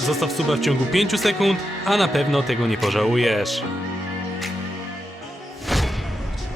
zostaw suba w ciągu 5 sekund, a na pewno tego nie pożałujesz.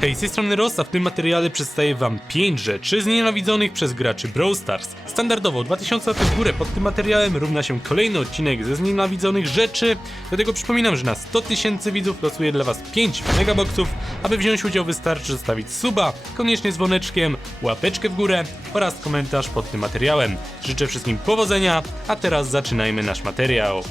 Hej, z tej strony Rosa, w tym materiale przedstawię wam 5 rzeczy znienawidzonych przez graczy Brawl Stars. Standardowo 2000 łapek w górę pod tym materiałem równa się kolejny odcinek ze znienawidzonych rzeczy, dlatego przypominam, że na 100 tysięcy widzów losuję dla was 5 megaboxów. Aby wziąć udział wystarczy zostawić suba, koniecznie dzwoneczkiem, łapeczkę w górę oraz komentarz pod tym materiałem. Życzę wszystkim powodzenia, a teraz zaczynajmy nasz materiał.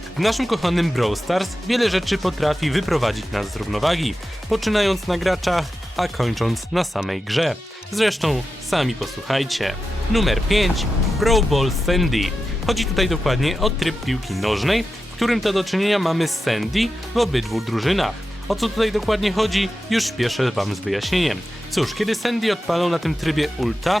W naszym kochanym Brawl Stars wiele rzeczy potrafi wyprowadzić nas z równowagi, poczynając na graczach, a kończąc na samej grze. Zresztą sami posłuchajcie. Numer 5. Brawl Ball Sandy. Chodzi tutaj dokładnie o tryb piłki nożnej, w którym to do czynienia mamy z Sandy w obydwu drużynach. O co tutaj dokładnie chodzi, już spieszę wam z wyjaśnieniem. Cóż, kiedy Sandy odpalą na tym trybie ulta,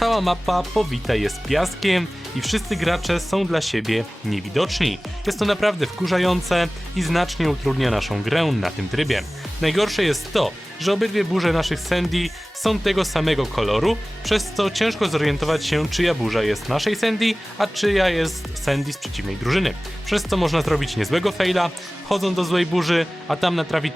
cała mapa powita jest piaskiem i wszyscy gracze są dla siebie niewidoczni. Jest to naprawdę wkurzające i znacznie utrudnia naszą grę na tym trybie. Najgorsze jest to, że obydwie burze naszych Sandy są tego samego koloru, przez co ciężko zorientować się, czyja burza jest naszej Sandy, a czyja jest Sandy z przeciwnej drużyny. Przez co można zrobić niezłego faila, chodząc do złej burzy, a tam natrafić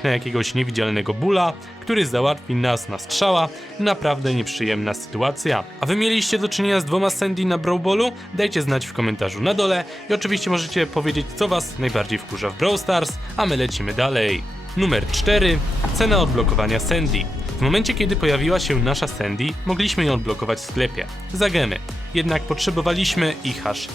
na jakiegoś niewidzialnego bula, który załatwi nas na strzała. Naprawdę nieprzyjemna sytuacja. A wy mieliście do czynienia z dwoma Sandy na Brawl Ballu? Dajcie znać w komentarzu na dole i oczywiście możecie powiedzieć, co was najbardziej wkurza w Brawl Stars, a my lecimy dalej. Numer 4. Cena odblokowania Sandy. W momencie, kiedy pojawiła się nasza Sandy, mogliśmy ją odblokować w sklepie. Za gemy. Jednak potrzebowaliśmy ich aż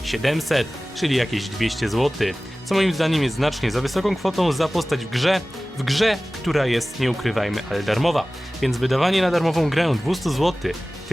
700, czyli jakieś 200 zł. Co moim zdaniem jest znacznie za wysoką kwotą za postać w grze, w grze, która jest, nie ukrywajmy, ale darmowa. Więc wydawanie na darmową grę 200 zł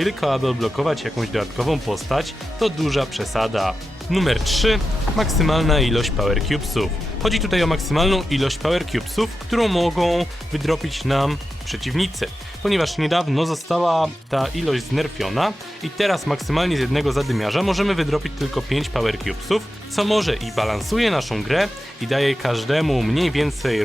tylko aby odblokować jakąś dodatkową postać, to duża przesada. Numer 3. Maksymalna ilość Power Cubesów. Chodzi tutaj o maksymalną ilość Power Cubesów, którą mogą wydropić nam przeciwnicy. Ponieważ niedawno została ta ilość znerfiona i teraz maksymalnie z jednego zadymiarza możemy wydropić tylko 5 Power Cubesów, co może i balansuje naszą grę i daje każdemu mniej więcej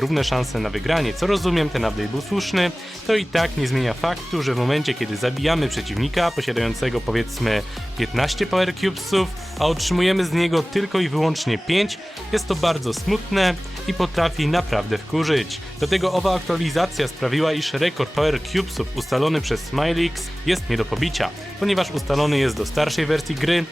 równe szanse na wygranie. Co rozumiem, ten update był słuszny, to i tak nie zmienia faktu, że w momencie kiedy zabijamy przeciwnika posiadającego powiedzmy 15 Power Cubesów, a otrzymujemy z niego tylko i wyłącznie 5, jest to bardzo smutne i potrafi naprawdę wkurzyć. Do tego owa aktualizacja sprawiła, iż rekord Power Cubesów ustalony przez Smilix jest nie do pobicia, ponieważ ustalony jest do starszej wersji gry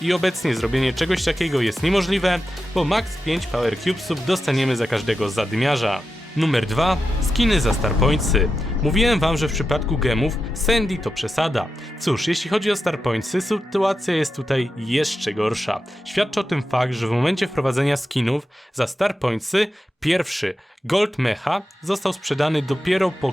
i obecnie zrobienie czegoś takiego jest niemożliwe, bo max 5 Power Cubesów dostaniemy za każdego zadymiarza. Numer 2. Skiny za Starpointsy. Mówiłem wam, że w przypadku gemów Sandy to przesada. Cóż, jeśli chodzi o Starpointsy, sytuacja jest tutaj jeszcze gorsza. Świadczy o tym fakt, że w momencie wprowadzenia skinów za Starpointsy pierwszy Gold Mecha został sprzedany dopiero po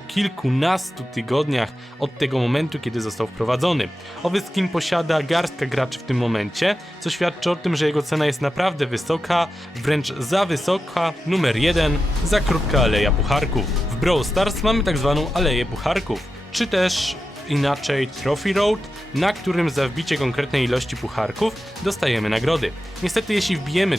kilkunastu tygodniach od tego momentu, kiedy został wprowadzony. Owy skin posiada garstka graczy w tym momencie, co świadczy o tym, że jego cena jest naprawdę wysoka, wręcz za wysoka. Numer 1. Za krótka aleja pucharków. Brawl Stars mamy tak zwaną aleję pucharków, czy też inaczej Trophy Road, na którym za wbicie konkretnej ilości pucharków dostajemy nagrody. Niestety jeśli wbijemy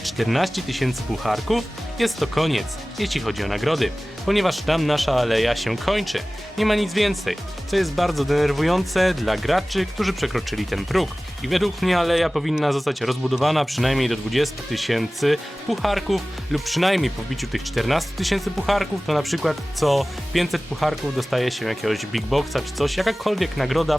14 tysięcy pucharków, jest to koniec, jeśli chodzi o nagrody, ponieważ tam nasza aleja się kończy. Nie ma nic więcej, co jest bardzo denerwujące dla graczy, którzy przekroczyli ten próg. I według mnie aleja powinna zostać rozbudowana przynajmniej do 20 tysięcy pucharków lub przynajmniej po wbiciu tych 14 tysięcy pucharków, to na przykład co 500 pucharków dostaje się jakiegoś big boxa czy coś, jakakolwiek nagroda,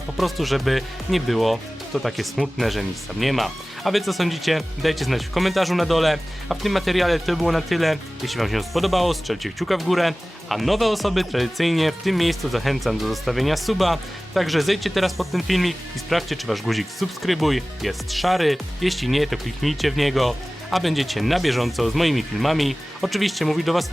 po prostu żeby nie było to takie smutne, że nic tam nie ma. A wy co sądzicie? Dajcie znać w komentarzu na dole. A w tym materiale to było na tyle. Jeśli wam się spodobało, strzelcie kciuka w górę. A nowe osoby tradycyjnie w tym miejscu zachęcam do zostawienia suba. Także zejdźcie teraz pod ten filmik i sprawdźcie, czy wasz guzik subskrybuj jest szary. Jeśli nie, to kliknijcie w niego a będziecie na bieżąco z moimi filmami. Oczywiście mówi do Was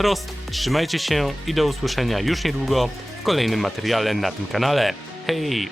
Rost, trzymajcie się i do usłyszenia już niedługo w kolejnym materiale na tym kanale. Hej!